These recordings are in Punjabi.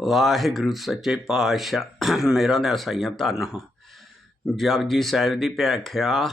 ਵਾਹਿਗੁਰੂ ਸੱਚੇ ਪਾਤਸ਼ਾਹ, ਮੇਰਾ ਨੇ ਸਾਈਆਂ ਧੰਨ ਹੋ। ਜਪਜੀ ਸਾਹਿਬ ਦੀ ਭਿਆਖਿਆ,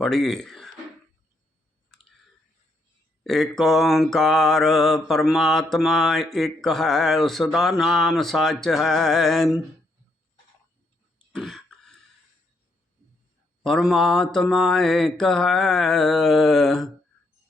ਪੜ੍ਹੀਏ। ਏਕ ਓੰਕਾਰ ਪਰਮਾਤਮਾ ਇੱਕ ਹੈ, ਉਸ ਦਾ ਨਾਮ ਸੱਚ ਹੈ। ਪਰਮਾਤਮਾ ਇੱਕ ਹੈ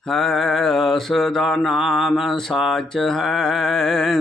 ਹੈ ਉਸ ਦਾ ਨਾਮ ਸੱਚ ਹੈ।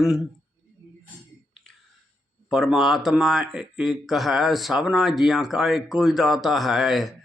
ਪਰਮਾਤਮਾ ਇੱਕ ਹੈ, ਸਭਨਾ ਜੀਆਂ ਕਾ ਇੱਕੋ ਹੀ ਦਾਤਾ ਹੈ।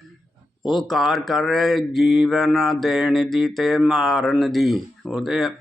ਉਹ ਕਾਰ ਕਰ ਰਿਹਾ, ਜੀਵਨ ਦੇਣ ਦੀ ਤੇ ਮਾਰਨ ਦੀ। ਉਹਦੇ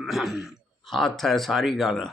ਹੱਥ ਹੈ ਸਾਰੀ ਗੱਲ।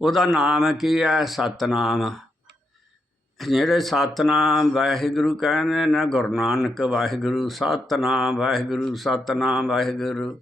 ਉਹਦਾ ਨਾਮ ਕੀ ਹੈ? ਸਤਨਾਮ। ਜਿਹੜੇ ਸਤਨਾਮ ਵਾਹਿਗੁਰੂ ਕਹਿੰਦੇ ਨੇ, ਗੁਰੂ ਨਾਨਕ ਵਾਹਿਗੁਰੂ, ਸਤਨਾਮ ਵਾਹਿਗੁਰੂ ਸਤਨਾਮ ਵਾਹਿਗੁਰੂ।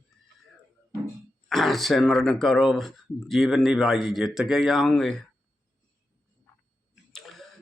ਸਿਮਰਨ ਕਰੋ, ਜੀਵਨ ਦੀ ਬਾਜੀ ਜਿੱਤ ਕੇ ਜਾਓਗੇ।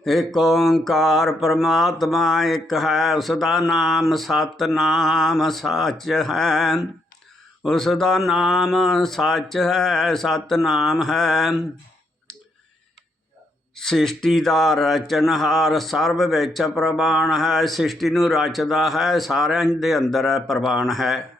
ਏਕ ਓੰਕਾਰ ਪ੍ਰਮਾਤਮਾ, ਇੱਕ ਹੈ ਉਸ ਦਾ ਨਾਮ ਸਤਨਾਮ, ਸੱਚ ਹੈ। ਉਸ ਦਾ ਨਾਮ ਸੱਚ ਹੈ, ਸਤਨਾਮ ਹੈ। ਸ੍ਰਿਸ਼ਟੀ ਦਾ ਰਚਨਹਾਰ ਸਰਬ ਵਿੱਚ ਪ੍ਰਵਾਨ ਹੈ, ਸ੍ਰਿਸ਼ਟੀ ਨੂੰ ਰਚਦਾ ਹੈ, ਸਾਰਿਆਂ ਦੇ ਅੰਦਰ ਹੈ ਪ੍ਰਵਾਨ ਹੈ।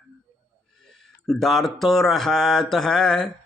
ਡਰ ਤੋਂ ਰਹਿਤ ਹੈ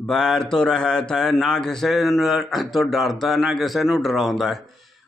ਬੈਰ ਤੋਂ ਰਹਿਤ ਹੈ, ਨਾ ਕਿਸੇ ਨੂੰ ਤੋਂ ਡਰਦਾ, ਨਾ ਕਿਸੇ ਨੂੰ ਡਰਾਉਂਦਾ।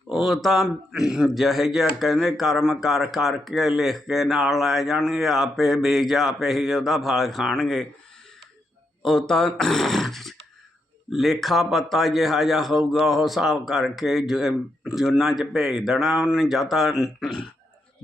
ਉਹ ਤਾਂ ਜਿਹੇ ਜਿਹਾ ਕਹਿੰਦੇ ਕਰਮ ਕਰ ਕਰਕੇ ਲਿਖ ਕੇ ਨਾਲ ਲੈ ਜਾਣਗੇ, ਆਪੇ ਬੀਜ ਆਪੇ ਹੀ ਉਹਦਾ ਫਲ ਖਾਣਗੇ। ਉਹ ਤਾਂ ਲੇਖਾ ਪੱਤਾ ਜਿਹਾ ਜਿਹਾ ਹੋਊਗਾ, ਉਹ ਹਿਸਾਬ ਕਰਕੇ ਜੁ- ਜੂਨਾਂ 'ਚ ਭੇਜ ਦੇਣਾ, ਉਹਨੇ ਜਾਂ ਤਾਂ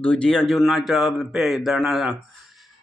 ਦੂਜੀਆਂ ਜੂਨਾਂ 'ਚ ਭੇਜ ਦੇਣਾ।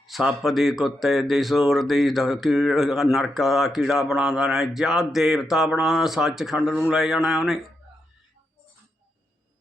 ਸੱਪ ਦੀ, ਕੁੱਤੇ ਦੀ, ਸੂਰ ਦੀ, ਦ- ਕੀੜ, ਨਰਕ ਦਾ ਕੀੜਾ ਬਣਾਉਂਦਾ ਨਾ ਜਾਂ ਦੇਵਤਾ ਬਣਾਉਣਾ ਸੱਚਖੰਡ ਨੂੰ ਲੈ ਜਾਣਾ ਉਹਨੇ।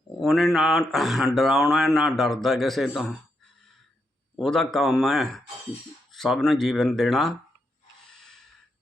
ਉਹਨੇ ਨਾ ਡਰਾਉਣਾ, ਨਾ ਡਰਦਾ ਕਿਸੇ ਤੋਂ। ਉਹਦਾ ਕੰਮ ਹੈ ਸਭ ਨੂੰ ਜੀਵਨ ਦੇਣਾ।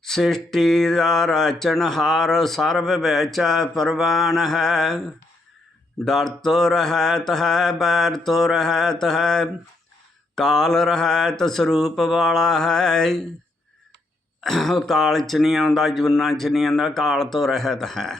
ਸ੍ਰਿਸ਼ਟੀ ਦਾ ਰਚਨਹਾਰ ਸਰਬ ਵਿੱਚ ਪ੍ਰਵਾਨ ਹੈ। ਡਰ ਤੋਂ ਰਹਿਤ ਹੈ, ਬੈਰ ਤੋਂ ਰਹਿਤ ਹੈ। ਕਾਲ ਰਹਿਤ ਸਰੂਪ ਵਾਲਾ ਹੈ। ਕਾਲ ਚ ਨਹੀਂ ਆਉਂਦਾ, ਜੁਨਾ ਚ ਨਹੀਂ ਆਉਂਦਾ, ਕਾਲ ਤੋਂ ਰਹਿਤ ਹੈ।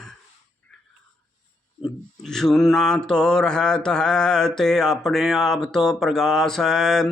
ਜੁਨਾ ਤੋਂ ਰਹਿਤ ਹੈ ਤੇ ਆਪਣੇ ਆਪ ਤੋਂ ਪ੍ਰਕਾਸ਼ ਹੈ।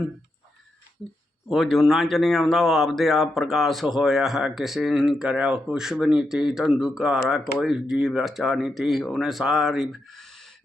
ਉਹ ਜੁਨਾ ਚ ਨਹੀਂ ਆਉਂਦਾ, ਉਹ ਆਪਦੇ ਆਪ ਪ੍ਰਕਾਸ਼ ਹੋਇਆ ਹੈ, ਕਿਸੇ ਨੇ ਨਹੀਂ ਕਰਿਆ, ਉਹ ਕੁਛ ਵੀ ਨਹੀਂ ਤੀ ਧੰਦੂਕਾਰਾ ਕੋਈ ਜੀਵ ਰਚਾ ਨਹੀਂ ਤੀ, ਉਹਨੇ ਸਾਰੀ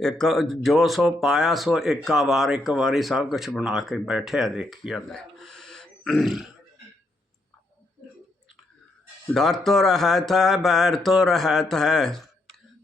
ਇੱਕ ਜੋ ਸੋ ਪਾਇਆ, ਸੋ ਇੱਕਾ ਵਾਰ, ਇੱਕ ਵਾਰੀ ਸਭ ਕੁਝ ਬਣਾ ਕੇ ਬੈਠਿਆ, ਦੇਖੀ ਜਾਂਦਾ। ਡਰ ਤੋਂ ਰਹਿਤ ਹੈ, ਬੈਰ ਤੋਂ ਰਹਿਤ ਹੈ,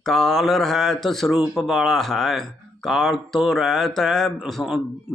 ਕਾਲ ਰਹਿਤ ਸਰੂਪ ਵਾਲਾ ਹੈ, ਕਾਲ ਤੋਂ ਰਹਿਤ ਹੈ,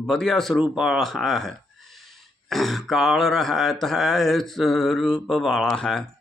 ਵਧੀਆ ਸਰੂਪ ਵਾਲਾ ਹੈ। ਕਾਲ ਰਹਿਤ ਹੈ ਸਰੂਪ ਵਾਲਾ ਹੈ।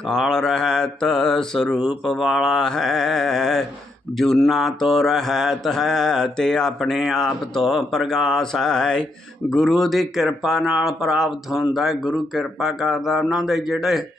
ਕਾਲ ਰਹਿਤ ਸਰੂਪ ਵਾਲਾ ਹੈ, ਜੂਨਾ ਤੋਂ ਰਹਿਤ ਹੈ ਤੇ ਆਪਣੇ ਆਪ ਤੋਂ ਪ੍ਰਗਾਸ ਹੈ। ਗੁਰੂ ਦੀ ਕਿਰਪਾ ਨਾਲ ਪ੍ਰਾਪਤ ਹੁੰਦਾ ਹੈ। ਗੁਰੂ ਕਿਰਪਾ ਕਰਦਾ ਉਹਨਾਂ ਦੇ ਜਿਹੜੇ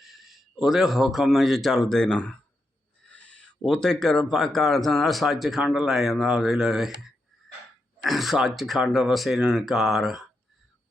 ਉਹਦੇ ਹੁਕਮ 'ਚ ਚੱਲਦੇ ਨੇ। ਉਹ ਤੇ ਕਿਰਪਾ ਕਰਦਾ, ਸੱਚਖੰਡ ਲੈ ਜਾਂਦਾ ਉਹਦੇ ਲਵੇ ਸੱਚਖੰਡ ਵਸੇ ਨਿਰੰਕਾਰ।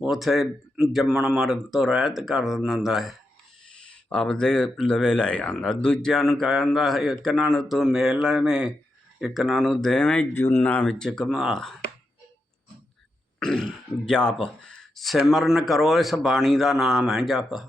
ਉੱਥੇ ਜੰਮਣ ਮਰਨ ਤੋਂ ਰਹਿਤ ਕਰ ਦਿੰਦਾ ਹੈ। ਆਪਦੇ ਲਵੇ ਲੈ ਜਾਂਦਾ। ਦੂਜਿਆਂ ਨੂੰ ਕਹਿੰਦਾ ਇੱਕ ਨਾ ਨੂੰ ਤੂੰ ਮੇਲ ਲੈਵੇਂ ਇੱਕ ਨਾ ਨੂੰ ਦੇਵੇਂ ਜੂਨਾ ਵਿੱਚ ਕਮਾ ਜਾਪ। ਸਿਮਰਨ ਕਰੋ, ਇਸ ਬਾਣੀ ਦਾ ਨਾਮ ਹੈ ਜਪ।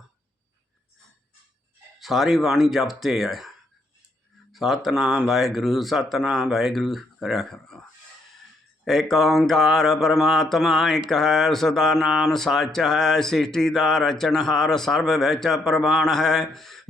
ਸਾਰੀ ਬਾਣੀ ਜਪਤੇ ਹੈ। ਸਤਨਾਮ ਵਾਹਿਗੁਰੂ ਸਤਨਾਮ ਵਾਹਿਗੁਰੂ। ਕਰਿਆ ਕਰੋ। ਏਕ ਓੰਕਾਰ ਪਰਮਾਤਮਾ, ਇੱਕ ਹੈ ਉਸ ਦਾ ਨਾਮ ਸੱਚ ਹੈ, ਸ੍ਰਿਸ਼ਟੀ ਦਾ ਰਚਨਹਾਰ ਸਰਬ ਵਿੱਚ ਪ੍ਰਮਾਣ ਹੈ।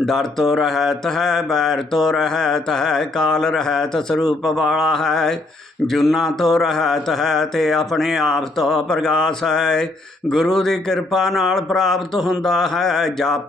ਡਰ ਤੋਂ ਰਹਿਤ ਹੈ, ਬੈਰ ਤੋਂ ਰਹਿਤ ਹੈ, ਕਾਲ ਰਹਿਤ ਸਰੂਪ ਵਾਲਾ ਹੈ। ਜੁਨਾ ਤੋਂ ਰਹਿਤ ਹੈ ਤੇ ਆਪਣੇ ਆਪ ਤੋਂ ਪ੍ਰਗਾਸ ਹੈ। ਗੁਰੂ ਦੀ ਕਿਰਪਾ ਨਾਲ ਪ੍ਰਾਪਤ ਹੁੰਦਾ ਹੈ, ਜਪ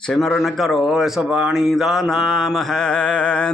ਸਿਮਰਨ ਕਰੋ ਇਸ ਬਾਣੀ ਦਾ ਨਾਮ ਹੈ।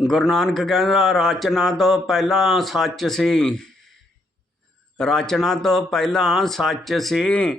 ਗੁਰੂ ਨਾਨਕ ਕਹਿੰਦਾ ਰਚਨਾ ਤੋਂ ਪਹਿਲਾਂ ਸੱਚ ਸੀ। ਰਚਨਾ ਤੋਂ ਪਹਿਲਾਂ ਸੱਚ ਸੀ।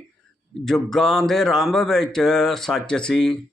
ਜੁਗਾਂ ਦੇ ਆਰੰਭ ਵਿੱਚ ਸੱਚ ਸੀ।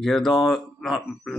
ਜਦੋਂ ਅਹ,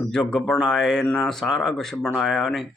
ਜੁਗ ਬਣਾਏ ਨਾ ਸਾਰਾ ਕੁਝ ਬਣਾਇਆ ਉਹਨੇ।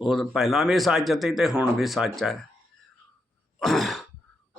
ਉਹ ਪਹਿਲਾਂ ਵੀ ਸੱਚ ਸੀ ਤੇ ਹੁਣ ਵੀ ਸੱਚ ਹੈ।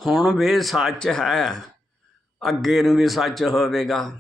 ਹੁਣ ਵੀ ਸੱਚ ਹੈ। ਅੱਗੇ ਨੂੰ ਵੀ ਸੱਚ ਹੋਵੇਗਾ।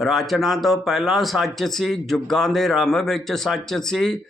ਰਚਨਾ ਤੋਂ ਪਹਿਲਾਂ ਸੱਚ ਸੀ, ਜੁਗਾਂ ਦੇ ਰਮ ਵਿੱਚ ਸੱਚ ਸੀ,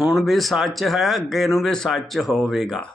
ਹੁਣ ਵੀ ਸੱਚ ਹੈ, ਅੱਗੇ ਨੂੰ ਵੀ ਸੱਚ ਹੋਵੇਗਾ।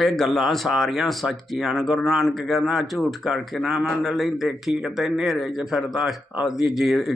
ਇਹ ਗੱਲਾਂ ਸਾਰੀਆਂ ਸੱਚੀਆਂ ਨੇ। ਗੁਰੂ ਨਾਨਕ ਕਹਿੰਦਾ, ਝੂਠ ਕਰਕੇ ਨਾ ਮੰਨ ਲਈ, ਦੇਖੀ ਕਿਤੇ ਹਨੇਰੇ 'ਚ ਫਿਰਦਾ, ਆਪਦੀ ਜੀ-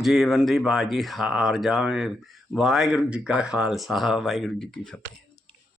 ਜੀਵਨ ਦੀ ਬਾਜੀ ਹਾਰ ਜਾਵੇਂ। ਵਾਹਿਗੁਰੂ ਜੀ ਕਾ ਖਾਲਸਾ, ਵਾਹਿਗੁਰੂ ਜੀ ਕੀ ਫਤਿਹ।